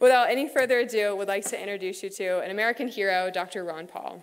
Without any further ado, would like to introduce you to an American hero, Dr. Ron Paul.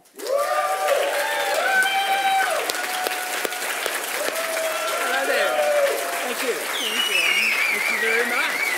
Hello there. Thank you. Thank you. Thank you very much.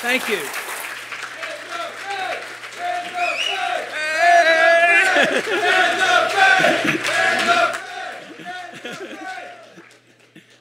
Thank you.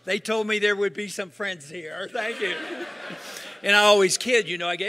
They told me there would be some friends here. Thank you. And I always kid, you know, I gave